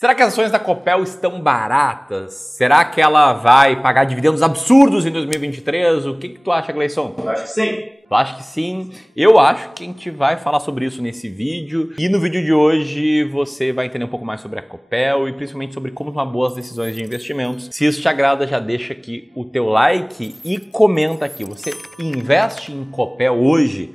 Será que as ações da Copel estão baratas? Será que ela vai pagar dividendos absurdos em 2023? O que, que tu acha, Gleison? Eu acho que sim. Tu acha que sim? Eu acho que a gente vai falar sobre isso nesse vídeo. E no vídeo de hoje você vai entender um pouco mais sobre a Copel e principalmente sobre como tomar boas decisões de investimentos. Se isso te agrada, já deixa aqui o teu like e comenta aqui. Você investe em Copel hoje?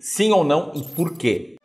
Sim ou não e por quê?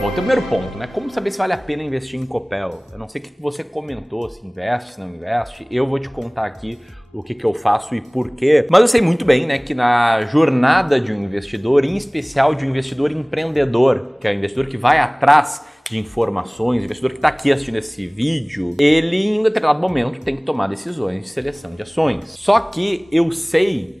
Bom, o primeiro ponto, né? Como saber se vale a pena investir em Copel? Eu não sei o que você comentou, se investe, se não investe. Eu vou te contar aqui o que, que eu faço e por quê. Mas eu sei muito bem, né, que na jornada de um investidor, em especial de um investidor empreendedor, que é o investidor que vai atrás de informações, o investidor que está aqui assistindo esse vídeo, ele em um determinado momento tem que tomar decisões de seleção de ações. Só que eu sei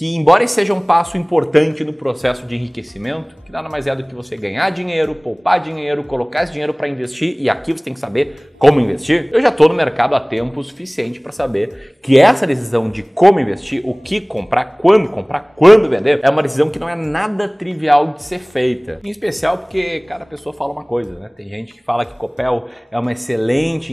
que, embora seja um passo importante no processo de enriquecimento, que nada mais é do que você ganhar dinheiro, poupar dinheiro, colocar esse dinheiro para investir, e aqui você tem que saber como investir. Eu já estou no mercado há tempo suficiente para saber que essa decisão de como investir, o que comprar, quando comprar, quando vender, é uma decisão que não é nada trivial de ser feita. Em especial porque cada pessoa fala uma coisa, né? Tem gente que fala que Copel é uma excelente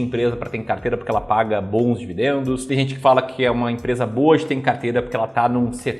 empresa para ter em carteira porque ela paga bons dividendos. Tem gente que fala que é uma empresa boa de ter em carteira porque ela está num setor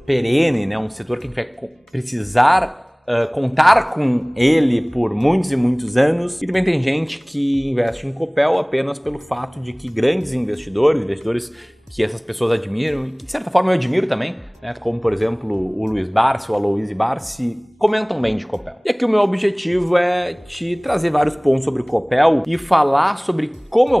perene, né? um setor que vai precisar Uh, contar com ele por muitos e muitos anos. E também tem gente que investe em Copel apenas pelo fato de que grandes investidores, investidores que essas pessoas admiram e de certa forma eu admiro também, né? como por exemplo o Luiz Barsi, o Aloysio Barsi, comentam bem de Copel. E aqui o meu objetivo é te trazer vários pontos sobre Copel e falar sobre como eu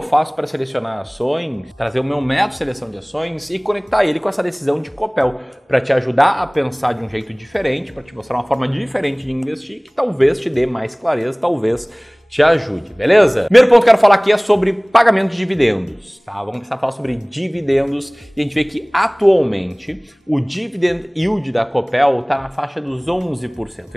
faço para selecionar ações, trazer o meu método de seleção de ações e conectar ele com essa decisão de Copel para te ajudar a pensar de um jeito diferente, para te mostrar uma forma diferente de investir que talvez te dê mais clareza, talvez te ajude, beleza? Primeiro ponto que eu quero falar aqui é sobre pagamento de dividendos, tá? Vamos começar a falar sobre dividendos e a gente vê que atualmente o dividend yield da Copel está na faixa dos 11%,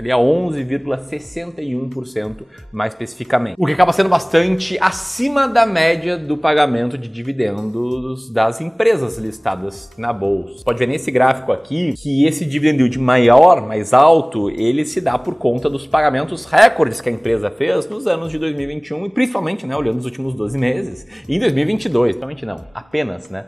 ele é 11,61% mais especificamente, o que acaba sendo bastante acima da média do pagamento de dividendos das empresas listadas na bolsa. Pode ver nesse gráfico aqui que esse dividend yield maior, mais alto, ele se dá por conta dos pagamentos recordes que a empresa fez nos anos anos de 2021 e principalmente, né, olhando os últimos 12 meses. E em 2022, realmente não, apenas, né,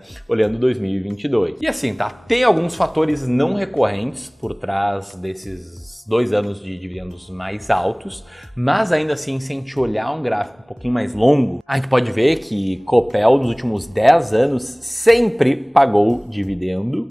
olhando 2022. E assim, tá, tem alguns fatores não recorrentes por trás desses dois anos de dividendos mais altos, mas ainda assim, se a gente olhar um gráfico um pouquinho mais longo, a gente pode ver que Copel nos últimos 10 anos sempre pagou dividendo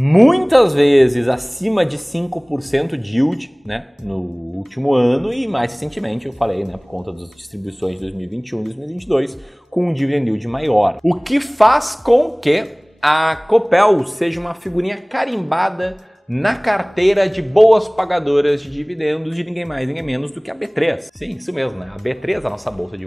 muitas vezes acima de 5% de yield né, no último ano e mais recentemente, eu falei, né, por conta das distribuições de 2021 e 2022, com um dividend yield maior. O que faz com que a Copel seja uma figurinha carimbada na carteira de boas pagadoras de dividendos de ninguém mais, ninguém menos do que a B3. Sim, isso mesmo, né? A B3, a nossa bolsa de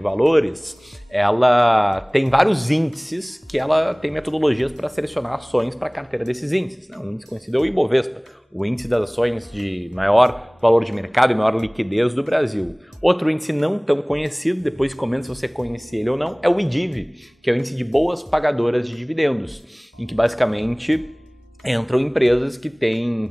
valores, ela tem vários índices que ela tem metodologias para selecionar ações para a carteira desses índices. Né? Um índice conhecido é o Ibovespa, o índice das ações de maior valor de mercado e maior liquidez do Brasil. Outro índice não tão conhecido, depois comenta se você conhece ele ou não, é o IDIV, que é o índice de boas pagadoras de dividendos, em que basicamente entram empresas que têm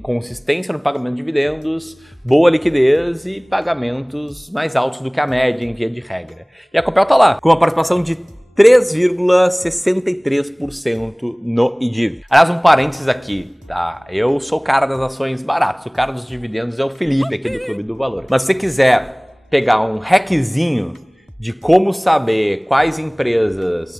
consistência no pagamento de dividendos, boa liquidez e pagamentos mais altos do que a média em via de regra. E a Copel está lá, com uma participação de 3,63% no IDIV. Aliás, um parênteses aqui, tá? Eu sou o cara das ações baratas, o cara dos dividendos é o Felipe aqui do Clube do Valor. Mas se você quiser pegar um hackzinho de como saber quais empresas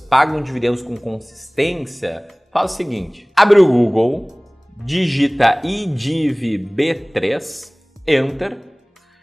pagam dividendos com consistência, Faz o seguinte: abre o Google, digita IDIV B3, Enter,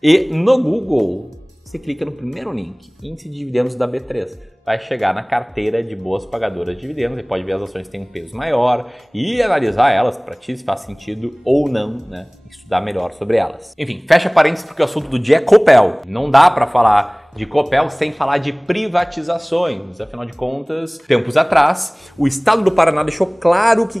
e no Google você clica no primeiro link, Índice de Dividendos da B3. Vai chegar na carteira de boas pagadoras de dividendos e pode ver as ações que têm um peso maior e analisar elas para ti se faz sentido ou não, né? Estudar melhor sobre elas. Enfim, fecha parênteses porque o assunto do dia é Copel. Não dá para falar de Copel sem falar de privatizações. Afinal de contas, tempos atrás, o Estado do Paraná deixou claro que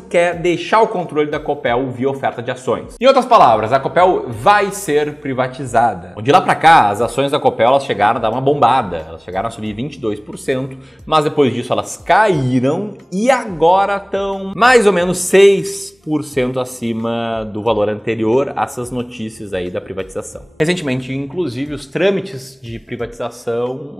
quer deixar o controle da Copel via oferta de ações. Em outras palavras, a Copel vai ser privatizada. De lá para cá, as ações da Copel elas chegaram a dar uma bombada. Elas chegaram a subir 22%, mas depois disso elas caíram e agora estão mais ou menos 6 3% acima do valor anterior a essas notícias aí da privatização. Recentemente, inclusive, os trâmites de privatização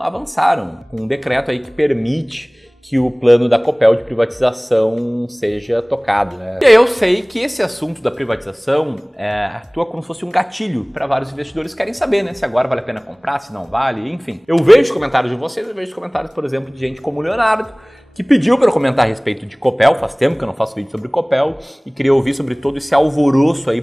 avançaram com um decreto aí que permite que o plano da Copel de privatização seja tocado. Né? E eu sei que esse assunto da privatização é, atua como se fosse um gatilho para vários investidores que querem saber né, se agora vale a pena comprar, se não vale, enfim. Eu vejo comentários de vocês, eu vejo comentários, por exemplo, de gente como o Leonardo, que pediu para eu comentar a respeito de Copel, faz tempo que eu não faço vídeo sobre Copel, e queria ouvir sobre todo esse alvoroço aí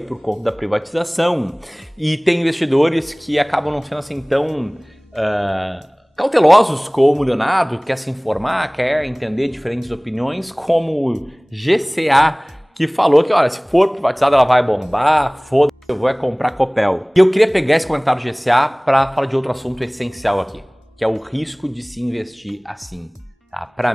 por conta da privatização. E tem investidores que acabam não sendo assim tão... Uh, Cautelosos como o Leonardo, quer se informar, quer entender diferentes opiniões, como o GCA, que falou que, olha, se for privatizada ela vai bombar, foda eu vou é comprar Copel. E eu queria pegar esse comentário do GCA para falar de outro assunto essencial aqui, que é o risco de se investir assim. Tá? Para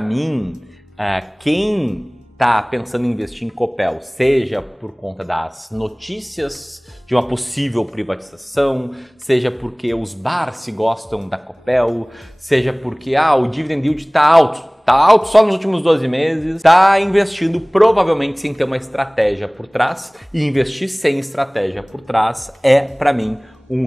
mim, uh, quem está pensando em investir em Copel, seja por conta das notícias de uma possível privatização, seja porque os bars gostam da Copel, seja porque ah, o dividend yield está alto, está alto só nos últimos 12 meses, está investindo provavelmente sem ter uma estratégia por trás e investir sem estratégia por trás é para mim um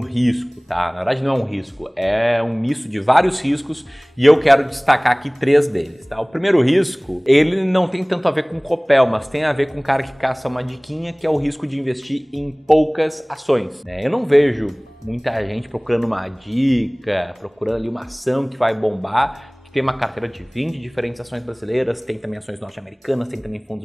risco, tá? Na verdade não é um risco, é um misto de vários riscos e eu quero destacar aqui três deles, tá? O primeiro risco, ele não tem tanto a ver com Copel, mas tem a ver com o cara que caça uma diquinha, que é o risco de investir em poucas ações, né? Eu não vejo muita gente procurando uma dica, procurando ali uma ação que vai bombar que tem uma carteira de 20 diferentes ações brasileiras, tem também ações norte-americanas, tem também fundos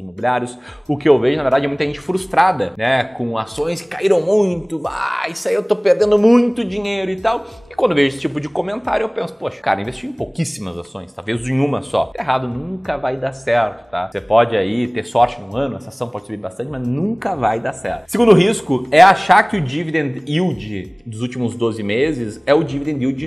imobiliários. O que eu vejo, na verdade, é muita gente frustrada, né? Com ações que caíram muito, ah, isso aí eu tô perdendo muito dinheiro e tal. E quando eu vejo esse tipo de comentário, eu penso, poxa, cara, investir em pouquíssimas ações, talvez em uma só. Errado, nunca vai dar certo, tá? Você pode aí ter sorte num ano, essa ação pode subir bastante, mas nunca vai dar certo. Segundo risco é achar que o dividend yield dos últimos 12 meses é o dividend yield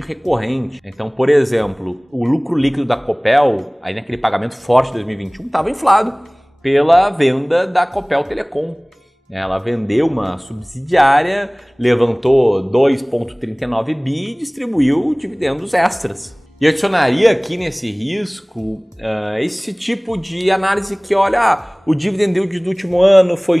recorrente. Então, por exemplo, o lucro lucro líquido da Copel, aí naquele pagamento forte de 2021, estava inflado pela venda da Copel Telecom. Ela vendeu uma subsidiária, levantou 2,39 bi e distribuiu dividendos extras. E adicionaria aqui nesse risco uh, esse tipo de análise que olha, ah, o dividend yield do último ano foi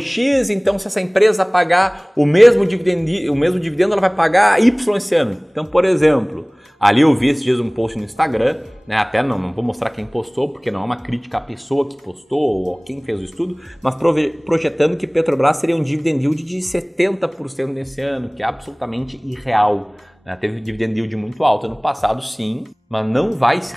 X, então se essa empresa pagar o mesmo dividendo, o mesmo dividendo, ela vai pagar Y esse ano. Então, por exemplo, Ali eu vi esses dias um post no Instagram, né? Até não, não vou mostrar quem postou, porque não é uma crítica à pessoa que postou ou quem fez o estudo, mas projetando que Petrobras seria um dividend yield de 70% nesse ano, que é absolutamente irreal. Né? Teve dividend yield muito alto ano passado, sim, mas não vai se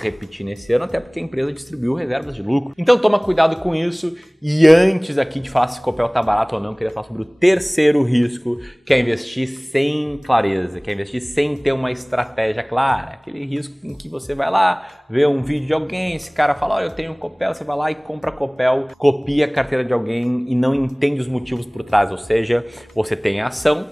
repetir nesse ano, até porque a empresa distribuiu reservas de lucro. Então toma cuidado com isso. E antes aqui de falar se o Copel tá barato ou não, queria falar sobre o terceiro risco, que é investir sem clareza, que é investir sem ter uma estratégia clara. Aquele risco em que você vai lá, vê um vídeo de alguém, esse cara fala, olha, eu tenho um Copel, você vai lá e compra Copel, copia a carteira de alguém e não entende os motivos por trás. Ou seja, você tem ação,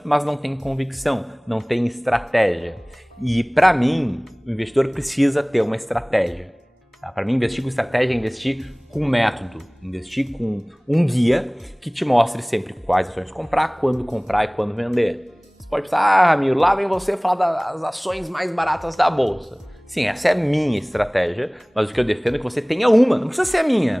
mas não tem convicção, não tem estratégia. E para mim, o investidor precisa ter uma estratégia. Tá? Para mim, investir com estratégia é investir com método, investir com um guia que te mostre sempre quais ações comprar, quando comprar e quando vender. Você pode pensar, ah, Ramiro, lá vem você falar das ações mais baratas da bolsa. Sim, essa é a minha estratégia, mas o que eu defendo é que você tenha uma, não precisa ser a minha,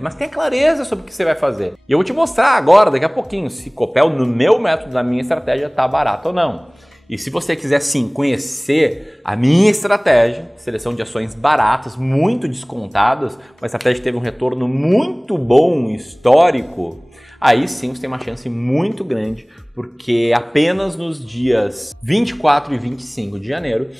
mas tenha clareza sobre o que você vai fazer. E eu vou te mostrar agora, daqui a pouquinho, se Copel, no meu método, na minha estratégia, está barato ou não. E se você quiser sim conhecer a minha estratégia, seleção de ações baratas, muito descontadas, uma estratégia que teve um retorno muito bom histórico, aí sim você tem uma chance muito grande porque apenas nos dias 24 e 25 de janeiro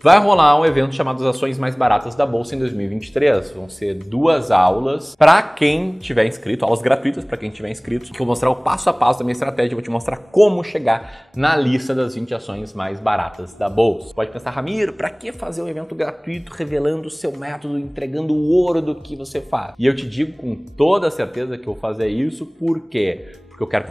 vai rolar um evento chamado As Ações Mais Baratas da Bolsa em 2023. Vão ser duas aulas para quem tiver inscrito, aulas gratuitas para quem tiver inscrito, que eu vou mostrar o passo a passo da minha estratégia, vou te mostrar como chegar na lista das 20 ações mais baratas da bolsa. Pode pensar, Ramiro, para que fazer um evento gratuito revelando o seu método, entregando o ouro do que você faz? E eu te digo com toda certeza que eu vou fazer isso porque porque eu quero que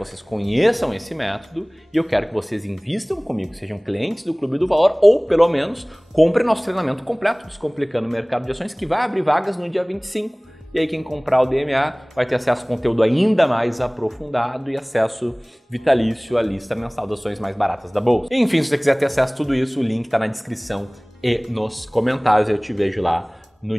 vocês conheçam esse método e eu quero que vocês invistam comigo, sejam clientes do Clube do Valor ou, pelo menos, comprem nosso treinamento completo Descomplicando o Mercado de Ações, que vai abrir vagas no dia 25. E aí quem comprar o DMA vai ter acesso a conteúdo ainda mais aprofundado e acesso vitalício à lista mensal das ações mais baratas da bolsa. Enfim, se você quiser ter acesso a tudo isso, o link está na descrição e nos comentários. Eu te vejo lá no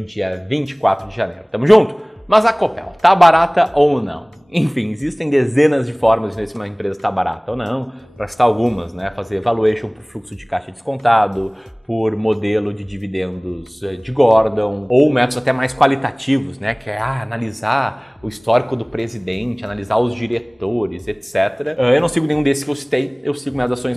dia 24 de janeiro. Tamo junto? Mas a Copel, tá barata ou não? Enfim, existem dezenas de formas de ver se uma empresa está barata ou não, para citar algumas, né? Fazer valuation por fluxo de caixa descontado, por modelo de dividendos eh, de Gordon, ou métodos até mais qualitativos, né? Que é ah, analisar o histórico do presidente, analisar os diretores, etc. Ah, eu não sigo nenhum desses que eu citei, eu sigo minhas ações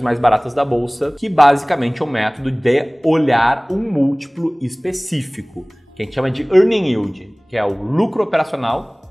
mais baratas da bolsa, que basicamente é um método de olhar um múltiplo específico, que a gente chama de earning yield, que é o lucro operacional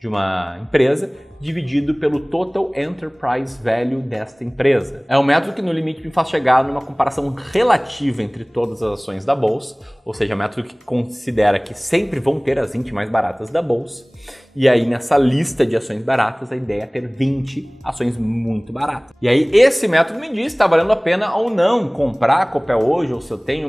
de uma empresa dividido pelo total enterprise value desta empresa. É um método que no limite me faz chegar numa comparação relativa entre todas as ações da bolsa, ou seja, é um método que considera que sempre vão ter as 20 mais baratas da bolsa. E aí nessa lista de ações baratas, a ideia é ter 20 ações muito baratas. E aí esse método me diz se está valendo a pena ou não comprar a Copel hoje, ou se eu tenho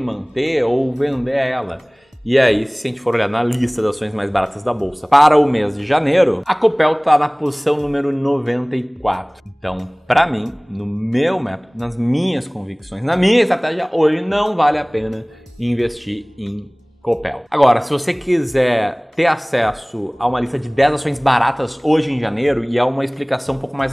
manter ou vender ela. E aí, se a gente for olhar na lista das ações mais baratas da bolsa para o mês de janeiro, a Copel está na posição número 94. Então, para mim, no meu método, nas minhas convicções, na minha estratégia, hoje não vale a pena investir em Copel. Agora, se você quiser ter acesso a uma lista de 10 ações baratas hoje em janeiro e a uma explicação um pouco mais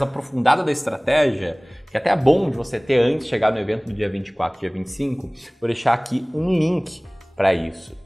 aprofundada da estratégia, que até é bom de você ter antes de chegar no evento do dia 24, dia 25, vou deixar aqui um link para isso.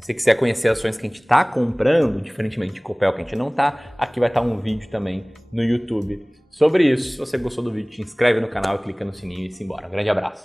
Se quiser conhecer ações que a gente está comprando, diferentemente de Copel que a gente não está, aqui vai estar tá um vídeo também no YouTube sobre isso. Se você gostou do vídeo, te inscreve no canal clica no sininho e se embora. Um grande abraço.